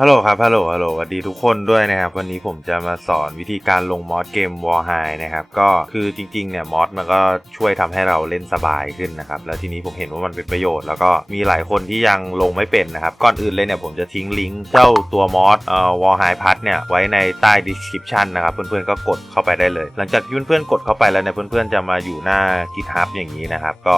ฮัลโหลครับ ฮัลโหล ฮัลโหลสวัสดีทุกคนด้วยนะครับ วันนี้ผมจะมาสอนวิธีการลงมอดเกม War High นะครับ ก็คือจริงๆ เนี่ยมอดมันก็ช่วยทำให้เราเล่นสบายขึ้นนะครับ แล้วทีนี้ผมเห็นว่ามันเป็นประโยชน์ แล้วก็มีหลายคนที่ยังลงไม่เป็นนะครับ ก่อนอื่นเลยเนี่ยผมจะทิ้งลิงก์เจ้าตัวมอดเอ่อ War High Pass เนี่ยไว้ในใต้ description นะครับ เพื่อนๆ ก็กดเข้าไปได้เลย หลังจากที่เพื่อนๆ กดเข้าไปแล้วเนี่ยเพื่อนๆ จะมาอยู่หน้า GitHub อย่างนี้นะครับ ก็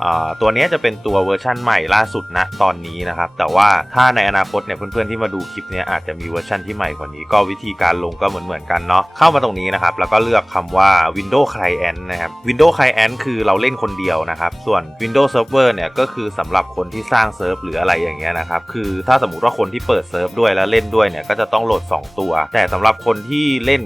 เอ่อตัวนี้จะเป็นตัวเวอร์ชั่นใหม่ล่าสุดนะตอนนี้นะครับ แต่ว่าถ้าในอนาคตเนี่ยเพื่อนๆที่มาดูคลิปเนี้ยอาจจะมีเวอร์ชันที่ใหม่กว่านี้ ก็วิธีการลงก็เหมือนๆกันเนาะเข้ามาตรงนี้นะครับแล้วก็เลือกคำว่า Windows Client นะครับ Windows Client คือเราเล่นคนเดียวนะครับส่วน Windows Server เนี่ยก็คือสำหรับคนที่สร้างเซิร์ฟหรืออะไรอย่างเงี้ยนะครับคือถ้าสมมติว่าคนที่เปิดเซิร์ฟด้วยแล้วเล่นด้วยเนี่ยก็จะต้องโหลด 2 ตัว แต่สำหรับคนที่เล่น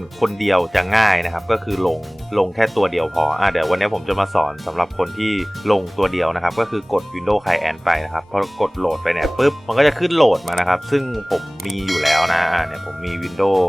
คนเดียวจะง่ายนะครับก็คือลงลงแค่ตัวเดียวพออะเดี๋ยววันนี้ผมจะมาสอนสำหรับคนที่ลงตัวเดียวนะครับก็คือกด Windows Client ไปนะครับพอกดโหลดไปเนี่ยปุ๊บมันก็จะขึ้นโหลดมานะครับซึ่งผมมีอยู่แล้วนะอ่าเนี่ยผมมี Windows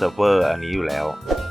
Server อันนี้อยู่แล้ว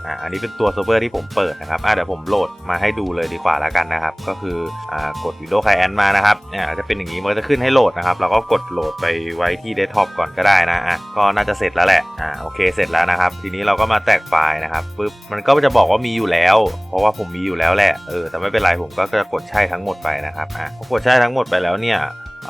อ่าอันนี้เป็นตัวเซิร์ฟเวอร์ที่ผมเปิดนะครับอ่าเดี๋ยวผมโหลดมาให้ดูเลยดีกว่าแล้วกันนะครับ ก็คืออ่ากด Windows Client มานะครับเนี่ยจะเป็นอย่างนี้มันจะขึ้นให้โหลดนะครับเราก็กดโหลดไปไว้ที่เดสก์ท็อปก่อนก็ได้นะอะก็น่าจะเสร็จแล้วแหละอ่าโอเคเสร็จแล้วนะครับ ทีนี้เราก็มาแตกไฟล์นะครับปุ๊บมันก็จะบอกว่ามีอยู่แล้ว เพราะว่าผมมีอยู่แล้วแหละเออแต่ไม่เป็นไรผมก็จะกดใช่ทั้งหมดไปนะครับอะพอกดใช่ทั้งหมดไปแล้วเนี่ย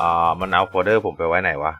อ่ามันเอาโฟลเดอร์ผมไปไว้ไหนวะ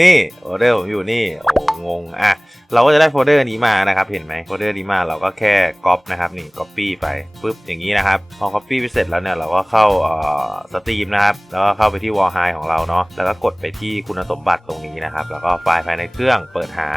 นี่โฟลเดอร์ผมอยู่นี่โอ้งงอะเราก็จะได้โฟลเดอร์นี้มานะครับ เห็นไหมโฟลเดอร์นี้มาเราก็แค่ก๊อปนะครับนี่ก๊อปปี้ไปปุ๊บอย่างนี้นะครับพอก๊อปปี้ไปเสร็จแล้วเนี่ยเราก็เข้าเอ่อสตรีมนะครับแล้วก็เข้าไปที่วอลไฮของเราเนาะแล้วก็กดไปที่คุณสมบัติตรงนี้นะครับ แล้วก็ไฟล์ภายในเครื่องเปิดหา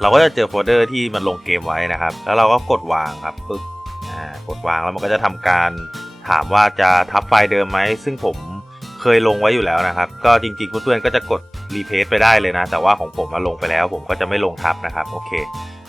เราก็จะเจอโฟลเดอร์ที่มันลงเกมไว้นะครับ แล้วเราก็กดวางครับปึ๊บอ่ากดวางแล้วมันก็จะทำการถามว่าจะทับไฟล์เดิมไหมซึ่งผมเคยลงไว้อยู่แล้วนะครับ ก็จริงๆเพื่อนๆก็จะกด รีเพสไปได้เลยนะ แต่ว่าของผมมาลงไปแล้ว ผมก็จะไม่ลงทับนะครับ โอเค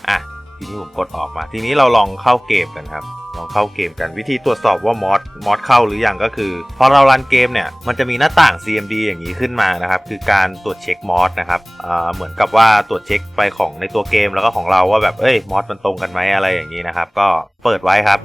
อะ ทีนี้ผมกดออกมา ทีนี้เราลองเข้าเกมกันครับ ลองเข้าเกมกัน วิธีตรวจสอบว่ามอสมอสเข้าหรือยังก็คือ พอเรารันเกมเนี่ย มันจะมีหน้าต่าง CMD อย่างนี้ขึ้นมานะครับ คือการตรวจเช็คมอสนะครับ อ่า เหมือนกับว่าตรวจเช็คไปของในตัวเกมแล้วก็ของเราว่าแบบ เอ้ย มอสมันตรงกันไหมอะไรอย่างนี้นะครับ ก็เปิดไว้ครับ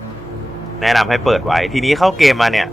แนะนำให้เปิดไว้ ทีนี้เข้าเกมมาเนี่ย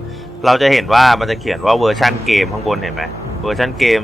เราจะเห็นว่ามันจะเขียนว่าเวอร์ชันเกมข้างบนเห็นไหม เวอร์ชันเกม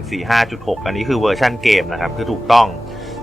0.145.6 อันนี้คือเวอร์ชันเกมนะครับ คือถูกต้อง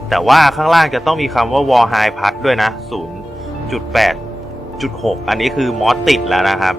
แต่ว่าข้างล่างจะต้องมีคำว่า War High Pass ด้วยนะ 0.8.6 อันนี้คือมอสติดแล้วนะครับ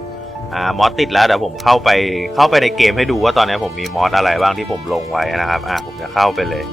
อ่ามอสติดแล้วเดี๋ยวผมเข้าไปเข้าไปในเกมให้ดูว่าตอนนี้ผมมีมอสอะไรบ้างที่ผมลงไว้นะครับอ่าผมจะเข้าไปเลย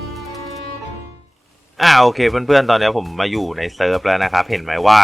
อ่าโอเคเพื่อนๆ ตอนนี้ผมมาอยู่ในเซิร์ฟแล้วนะครับ เห็นไหมว่า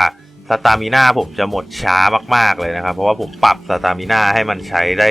สตามิน่าผมจะหมดช้ามากๆเลยนะครับ เพราะว่าผมปรับสตามิน่าให้มันใช้ได้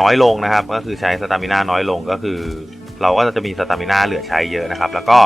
น้อยลงนะครับ ก็คือใช้สตามิน่าน้อยลงก็คือ เราก็จะมีสตามิน่าเหลือใช้เยอะนะครับ แล้วก็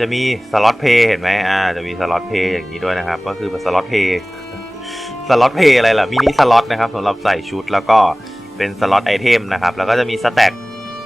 จะมีสล็อตเพย์เห็นไหมอ่าจะมีสล็อตเพย์อย่างนี้ด้วยนะครับ ก็คือสล็อตเพย์สล็อตเพย์อะไรล่ะมินิสล็อตนะครับสำหรับใส่ชุดแล้วก็เป็นสล็อตไอเทมนะครับ แล้วก็จะมีสแต็ก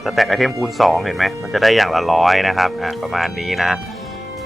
สแต็กไอเทมคูณ 2 เห็นไหมมันจะได้อย่างละร้อยนะครับอ่าประมาณนี้นะ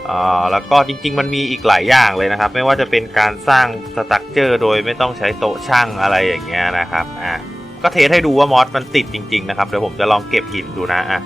อ่าแล้วก็จริง ๆ มันมีอีกหลายอย่างเลยนะครับ ไม่ว่าจะเป็นการสร้างสตั๊กเจอร์โดยไม่ต้องใช้โต๊ะช่างอะไรอย่างเงี้ยนะครับอะ ก็เทสให้ดูว่ามอสมันติดจริง ๆ นะครับ เดี๋ยวผมจะลองเก็บหินดูนะอะ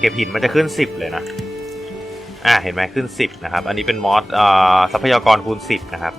เก็บหินมันจะขึ้น 10 เลยนะ อะเห็นไหมขึ้น 10 นะครับ อันนี้เป็นมอสอ่าทรัพยากรคูณ 10 นะครับ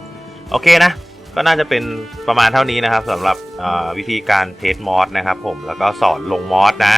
โอเคนะ ก็น่าจะเป็นประมาณเท่านี้นะครับสำหรับวิธีการเทสมอสนะครับผมแล้วก็สอนลงมอสนะ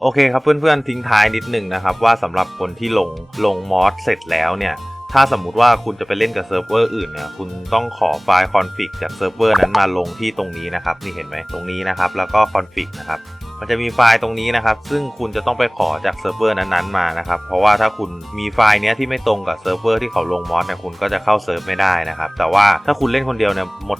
โอเคครับเพื่อนๆทิ้งท้ายนิดหนึ่งนะครับว่าสำหรับคนที่ลงลงมอสเสร็จแล้วเนี่ย ถ้าสมมุติว่าคุณจะไปเล่นกับเซิร์ฟเวอร์อื่นเนี่ยคุณต้องขอไฟล์คอนฟิกจากเซิร์ฟเวอร์นั้นมาลงที่ตรงนี้นะครับนี่เห็นไหมตรงนี้นะครับ แล้วก็คอนฟิกนะครับมันจะมีไฟล์ตรงนี้นะครับ ซึ่งคุณจะต้องไปขอจากเซิร์ฟเวอร์นั้นๆมานะครับ เพราะว่าถ้าคุณมีไฟล์เนี้ยที่ไม่ตรงกับเซิร์ฟเวอร์ที่เขาลงมอสเนี่ยคุณก็จะเข้าเซิร์ฟไม่ได้นะครับ แต่ว่าถ้าคุณเล่นคนเดียวเนี่ยหมด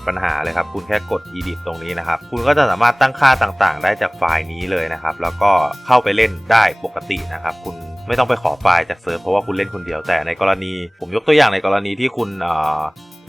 ปัญหาเลยครับ คุณแค่กด edit ตรงนี้นะครับ คุณก็จะสามารถตั้งค่าต่างๆ ได้จากไฟล์นี้เลยนะครับ แล้วก็เข้าไปเล่นได้ปกตินะครับ คุณ ไม่ต้องไปขอไฟล์จากเซิร์ฟเพราะว่าคุณเล่นคนเดียวแต่ในกรณี ผมยกตัวอย่างในกรณีที่คุณเอ่อ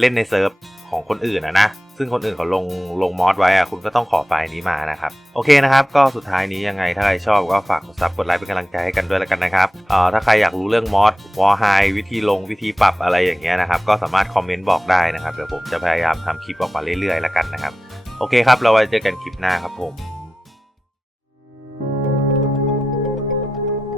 เล่นในเซิร์ฟของคนอื่นนะนะซึ่งคนอื่นเขาลงลงมอสไว้อะคุณก็ต้องขอไฟล์นี้มานะครับ โอเคนะครับ ก็สุดท้ายนี้ยังไงถ้าใครชอบก็ฝากกดซับกดไลค์เป็นกำลังใจให้กันด้วยแล้วกันนะครับเอ่อถ้าใครอยากรู้เรื่องมอสวอลไฮวิธีลงวิธีปรับอะไรอย่างเงี้ยนะครับ ก็สามารถคอมเมนต์บอกได้นะครับเดี๋ยวผมจะพยายามทำคลิปออกมาเรื่อยๆแล้วกันนะครับ โอเคครับ เราไว้เจอกันคลิปหน้าครับผม